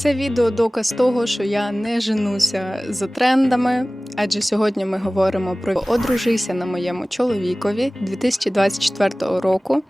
Це відео доказ того, що я не женуся за трендами. Адже сьогодні ми говоримо про одружися на моєму чоловікові 2024 року.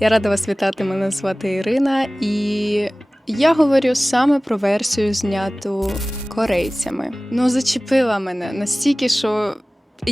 Я рада вас вітати. Мене звати Ірина, і я говорю саме про версію, зняту корейцями. Ну, зачепила мене настільки, що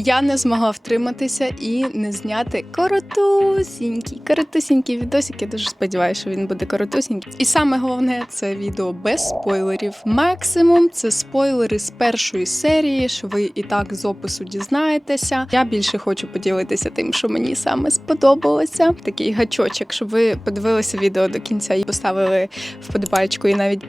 я не змогла втриматися і не зняти коротусінький, коротусінький відосик. Я дуже сподіваюся, що він буде коротусінький. І саме головне це відео без спойлерів. Максимум це спойлери з першої серії, що ви і так з опису дізнаєтеся. Я більше хочу поділитися тим, що мені саме сподобалося. Такий гачочок, щоб ви подивилися відео до кінця і поставили вподобайку і навіть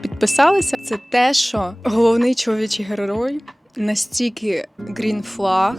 підписалися. Це те, що головний чоловічий герой настільки грінфлаг,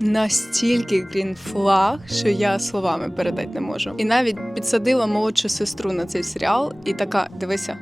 настільки грінфлаг, що я словами передати не можу. І навіть підсадила молодшу сестру на цей серіал, і така: дивися,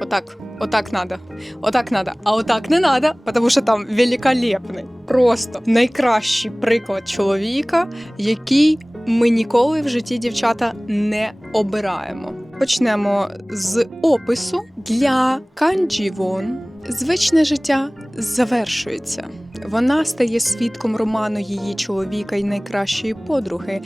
отак, отак надо, отак надо, а отак не надо, тому що там великолепний, просто найкращий приклад чоловіка, який ми ніколи в житті дівчата не обираємо. Почнемо з опису для Канджі Вон. Звичне життя завершується. Вона стає свідком роману її чоловіка і найкращої подруги,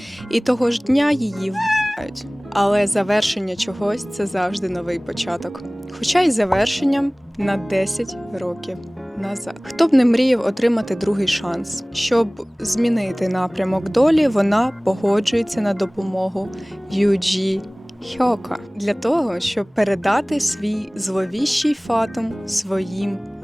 і того ж дня її вбивають. Але завершення чогось це завжди новий початок. Хоча й завершенням на 10 років назад. Хто б не мріяв отримати другий шанс, щоб змінити напрямок долі, вона погоджується на допомогу Юджі Хьока для того, щоб передати свій зловіщий фатум своїм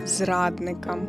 зрадникам.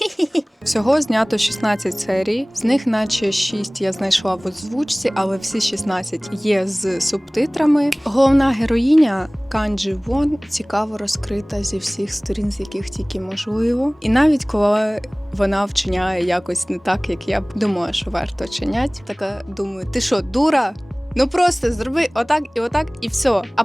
Всього знято 16 серій, з них наче 6 я знайшла в озвучці, але всі 16 є з субтитрами. Головна героїня Канджі Вон цікаво розкрита зі всіх сторін, з яких тільки можливо. І навіть коли вона вчиняє якось не так, як я думала, що варто вчиняти. Така думаю, ти що, дура? Ну просто зроби отак і отак, і все. А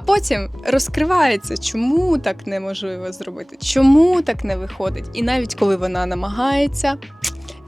потім розкривається, чому так неможливо зробити, чому так не виходить. І навіть коли вона намагається,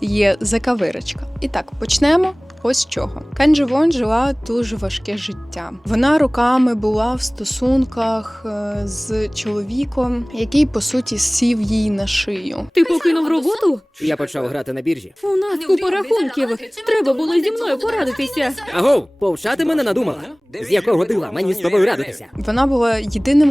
є закавирочка. І так, почнемо. Ось чого. Канджі Вон жила дуже важке життя. Вона роками була в стосунках е, з чоловіком, який по суті сів їй на шию. Ти покинув роботу? Я почав грати на біржі. У нас купа рахунків. Треба було зі мною порадитися. Агов, повчати мене надумала. З якого дила мені з тобою радитися? Вона була єдиним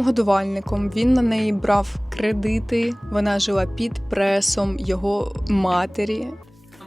годувальником. Він на неї брав кредити. Вона жила під пресом його матері.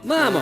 Мамо!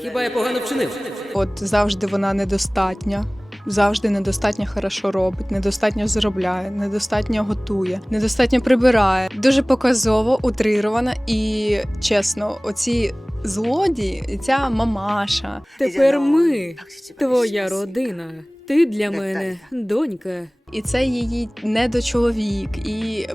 Хіба я погано вчинив? От завжди вона недостатня. Завжди недостатньо хорошо робить, недостатньо заробляє, недостатньо готує, недостатньо прибирає. Дуже показово, утрирована і чесно, оці злодії, і ця мамаша. Тепер ми, твоя родина. Ти для мене донька. І це її недочоловік, і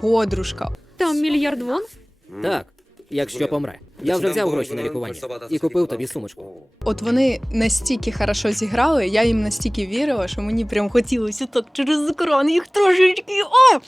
подружка. Там мільярд вон? Так, якщо помре. Я вже взяв гроші на лікування і купив тобі сумочку. От вони настільки хорошо зіграли, я їм настільки вірила, що мені прям хотілося так через екран їх трошечки. О!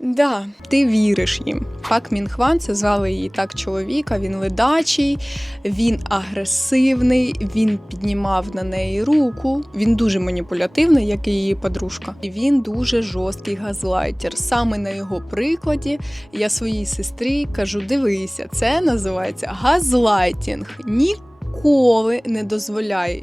Да, ти віриш їм. Пак Мінхван, це звали її так чоловіка, він ледачий, він агресивний, він піднімав на неї руку. Він дуже маніпулятивний, як і її подружка. І він дуже жорсткий газлайтер. Саме на його прикладі я своїй сестрі кажу: дивися, це називається газлайтінг. Ніколи не дозволяй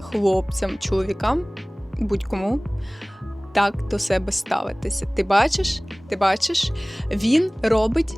хлопцям, чоловікам, будь-кому. Так до себе ставитися. Ти бачиш? Ти бачиш? Він робить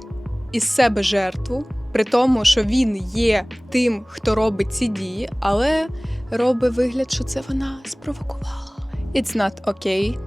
із себе жертву, при тому, що він є тим, хто робить ці дії, але робить вигляд, що це вона спровокувала. It's not okay.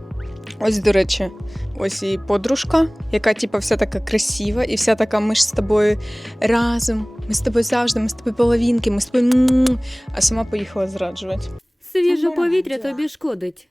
Ось, до речі, ось її подружка, яка типу, вся така красива, і вся така, ми ж з тобою разом, ми з тобою завжди, ми з тобою половинки, ми з тобою. м-м-м». А сама поїхала зраджувати. Свіже повітря тобі шкодить.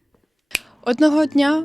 Одного дня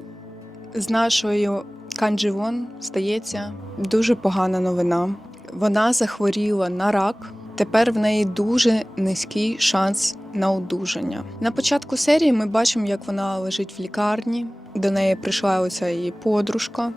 з нашою Канджі Вон стається дуже погана новина. Вона захворіла на рак. Тепер в неї дуже низький шанс на одужання. На початку серії ми бачимо, як вона лежить в лікарні. До неї прийшла оця її подружка,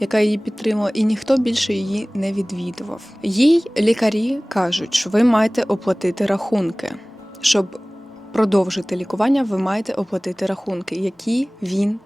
яка її підтримала, і ніхто більше її не відвідував. Їй лікарі кажуть, що ви маєте оплатити рахунки, щоб продовжити лікування, ви маєте оплатити рахунки, які він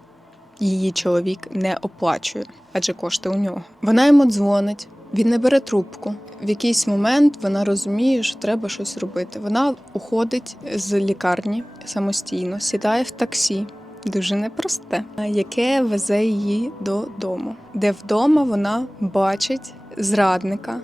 її чоловік не оплачує, адже кошти у нього. Вона йому дзвонить, він не бере трубку. В якийсь момент вона розуміє, що треба щось робити. Вона уходить з лікарні самостійно, сідає в таксі. Дуже непросте, яке везе її додому, де вдома вона бачить зрадника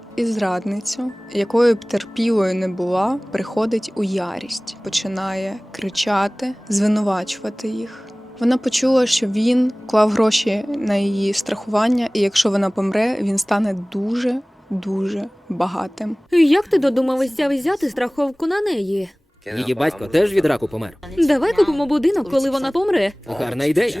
і зрадницю, якою б терпілою не була, приходить у ярість, починає кричати, звинувачувати їх. Вона почула, що він клав гроші на її страхування, і якщо вона помре, він стане дуже дуже багатим. Як ти додумалася взяти страховку на неї? Її батько теж від раку помер. Давай купимо будинок, коли вона помре. Гарна ідея.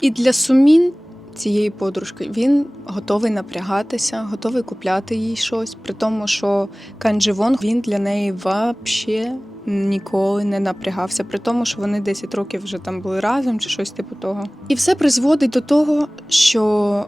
І для сумін цієї подружки він готовий напрягатися, готовий купляти їй щось, при тому, що Кандживон він для неї вообще ніколи не напрягався, при тому, що вони 10 років вже там були разом чи щось типу того. І все призводить до того, що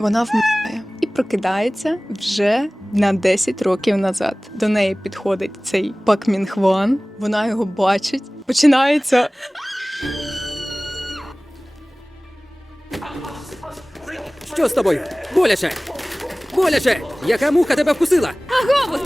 вона вмирає і прокидається вже на 10 років назад. До неї підходить цей Пак Мінхван, вона його бачить. Починається Що з тобою? Боляче! Боляче! Яка муха тебе вкусила? Агов!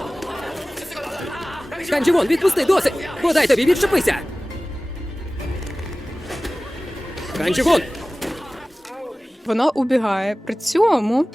Канджівон, відпусти, досить! Подай тобі, відшипися! Канджівон! Вона убігає. При цьому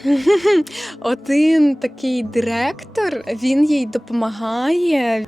один такий директор він їй допомагає.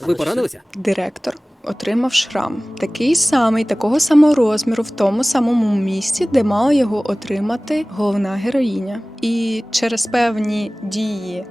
Ви поранилися? Директор отримав шрам, такий самий, такого самого розміру, в тому самому місці, де мала його отримати головна героїня. І через певні дії.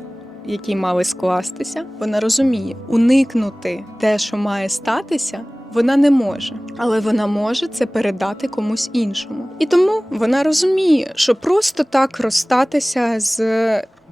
Які мали скластися, вона розуміє, уникнути те, що має статися, вона не може, але вона може це передати комусь іншому. І тому вона розуміє, що просто так розстатися з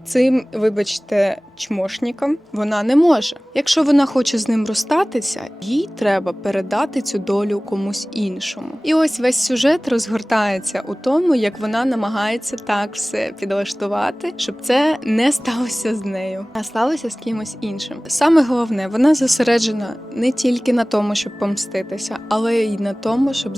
цим, вибачте, чмошником вона не може. Якщо вона хоче з ним розстатися, їй треба передати цю долю комусь іншому. І ось весь сюжет розгортається у тому, як вона намагається так все підлаштувати, щоб це не сталося з нею, а сталося з кимось іншим. Саме головне, вона зосереджена не тільки на тому, щоб помститися, але й на тому, щоб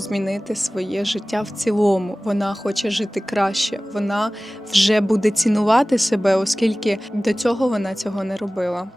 змінити своє життя в цілому. Вона хоче жити краще. Вона вже буде цінувати себе, оскільки до цього вона цього не робила.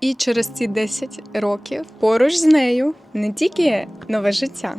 І через ці 10 років поруч з нею не тільки нове життя,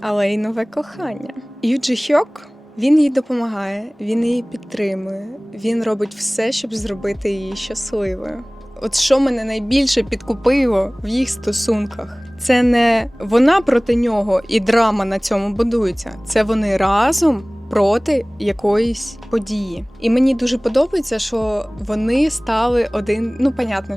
але й нове кохання. Юджі Хьок він їй допомагає, він її підтримує, він робить все, щоб зробити її щасливою. От що мене найбільше підкупило в їх стосунках, це не вона проти нього і драма на цьому будується. Це вони разом проти якоїсь події. І мені дуже подобається, що вони стали один. Ну, понятно,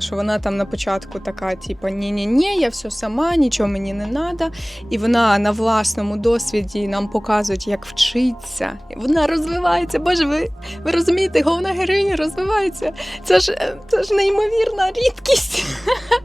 що вона там на початку така, типу, ні-ні-ні, я все сама, нічого мені не треба. І вона на власному досвіді нам показує, як вчиться. Вона розвивається. Боже, ви, ви розумієте, головна героїня розвивається. Це ж це ж неймовірна рідкість.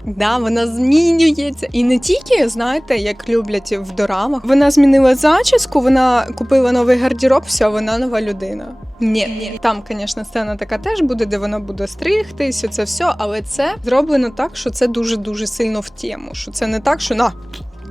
Да, вона змінюється. І не тільки, знаєте, як люблять в дорамах. Вона змінила зачіску, вона купила новий гардероб, все, вона нова людина. Ні, ні. Там, звісно, сцена така теж буде, де вона буде стригтись, це все, але це зроблено так, що це дуже-дуже сильно в тему. Що це не так, що на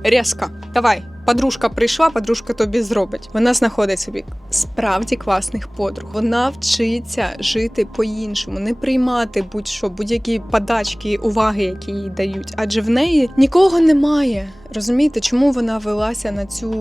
різко, давай. Подружка прийшла, подружка тобі зробить. Вона знаходить собі справді класних подруг. Вона вчиться жити по-іншому, не приймати будь-що, будь-які подачки, уваги, які їй дають. Адже в неї нікого немає. Розумієте, чому вона велася на цю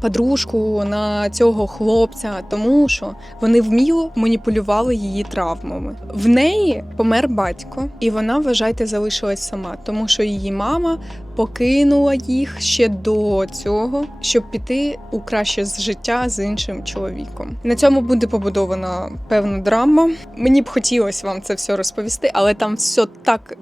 подружку, на цього хлопця? Тому що вони вміло маніпулювали її травмами. В неї помер батько, і вона, вважайте, залишилась сама, тому що її мама покинула їх ще до цього, щоб піти у краще з життя з іншим чоловіком. На цьому буде побудована певна драма. Мені б хотілося вам це все розповісти, але там все так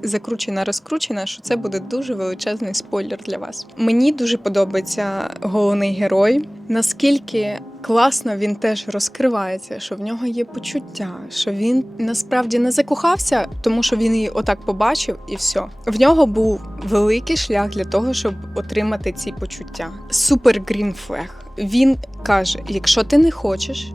закручено, розкручено, що це буде дуже величезний спойлер для вас. Мені дуже подобається головний герой. Наскільки класно він теж розкривається, що в нього є почуття, що він насправді не закохався, тому що він її отак побачив, і все. В нього був великий шлях для того, щоб отримати ці почуття. Супер грін флег. Він каже: якщо ти не хочеш,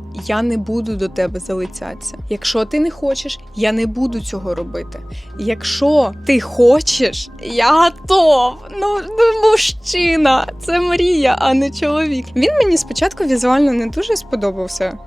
я не буду до тебе залицятися. Якщо ти не хочеш, я не буду цього робити. Якщо ти хочеш, я готов. Ну, ну мужчина, це мрія, а не чоловік. Він мені спочатку візуально не дуже сподобався.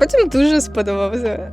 Потім дуже сподобався.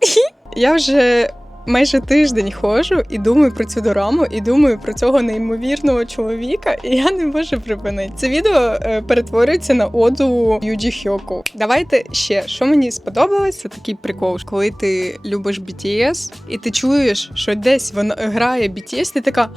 Я вже майже тиждень ходжу і думаю про цю дораму, і думаю про цього неймовірного чоловіка, і я не можу припинити. Це відео е, перетворюється на оду Юджі Хьоку. Давайте ще, що мені сподобалось, це такий прикол, коли ти любиш BTS, і ти чуєш, що десь воно грає BTS, ти така.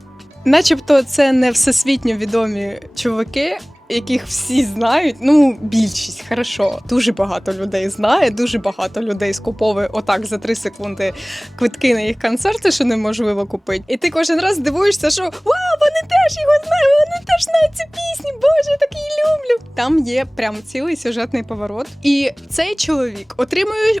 Начебто це не всесвітньо відомі чуваки, яких всі знають. Ну, більшість, хорошо. Дуже багато людей знає, дуже багато людей скуповує отак за три секунди квитки на їх концерти, що неможливо купити. І ти кожен раз дивуєшся, що вау, вони теж його знають, вони теж знають цю пісню. Боже, я люблю. Там є прям цілий сюжетний поворот. І цей чоловік отримує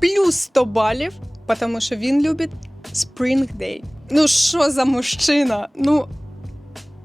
плюс 100 балів, тому що він любить Spring Day. Ну що за мужчина? Ну.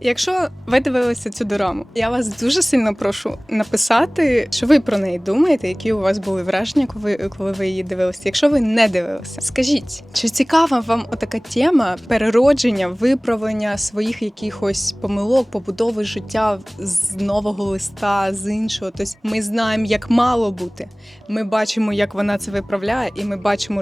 Якщо ви дивилися цю дораму, я вас дуже сильно прошу написати, що ви про неї думаєте, які у вас були враження, коли, коли ви її дивилися. Якщо ви не дивилися, скажіть, чи цікава вам отака тема переродження, виправлення своїх якихось помилок, побудови життя з нового листа, з іншого? Тобто ми знаємо, як мало бути. Ми бачимо, як вона це виправляє, і ми бачимо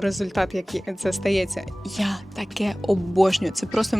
результат, який це стається. Я таке обожнюю. Це просто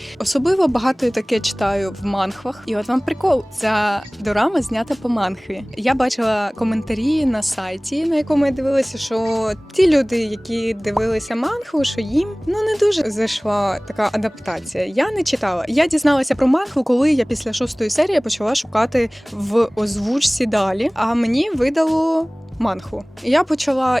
особливо багато таке читаю в манхвах. І от вам прикол, ця дорама знята по манхві. Я бачила коментарі на сайті, на якому я дивилася, що ті люди, які дивилися манхву, що їм ну не дуже зайшла така адаптація. Я не читала. Я дізналася про манхву, коли я після шостої серії почала шукати в озвучці далі. А мені видало манхву. І Я почала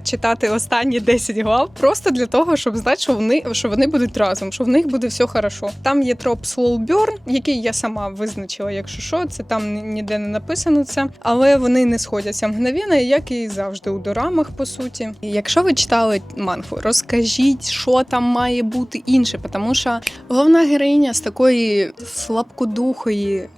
читати останні 10 глав просто для того, щоб знати, що вони що вони будуть разом, що в них буде все хорошо. Там є троп slow який я сама визначила, якщо що, це там ніде не написано це, але вони не сходяться мгновенно, як і завжди у дорамах, по суті. І якщо ви читали манхву, розкажіть, що там має бути інше, тому що головна героїня з такої слабкодухої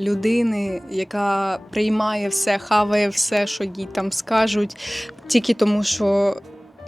людини, яка приймає все, хаває все, що їй там скажуть, тільки тому, що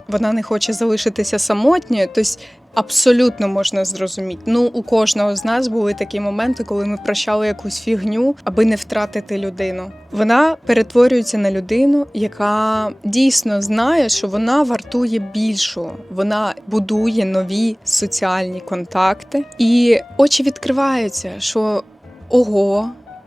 вона не хоче залишитися самотньою. Тобто абсолютно можна зрозуміти. Ну, у кожного з нас були такі моменти, коли ми прощали якусь фігню, аби не втратити людину. Вона перетворюється на людину, яка дійсно знає, що вона вартує більшого. Вона будує нові соціальні контакти, і очі відкриваються, що ого,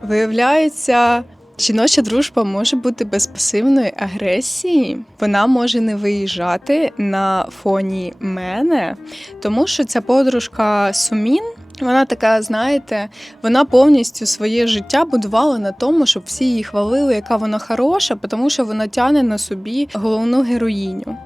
виявляється. Жіноча дружба може бути без пасивної агресії. Вона може не виїжджати на фоні мене, тому що ця подружка Сумін. Вона така, знаєте, вона повністю своє життя будувала на тому, щоб всі її хвалили, яка вона хороша, тому що вона тягне на собі головну героїню.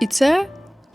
І це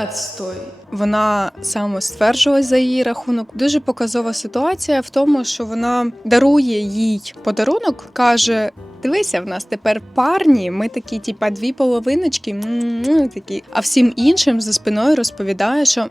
Отстой. Вона самостверджувалась за її рахунок. Дуже показова ситуація в тому, що вона дарує їй подарунок, каже. Дивися, в нас тепер парні. Ми такі, типа, дві половиночки, такі. А всім іншим за спиною розповідає, що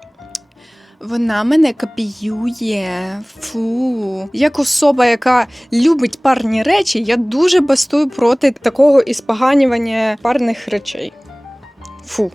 вона мене копіює. Фу. Як особа, яка любить парні речі, я дуже бастую проти такого іспоганювання парних речей. Фу.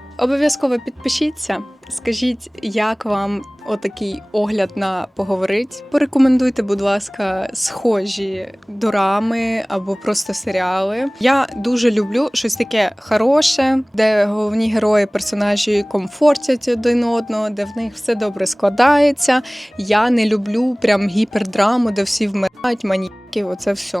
Обов'язково підпишіться. Скажіть, як вам отакий огляд на поговорить. Порекомендуйте, будь ласка, схожі дорами або просто серіали. Я дуже люблю щось таке хороше, де головні герої, персонажі комфортять один одного, де в них все добре складається. Я не люблю прям гіпердраму, де всі вмирають, маніяки, оце все.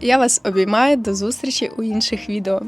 Я вас обіймаю до зустрічі у інших відео.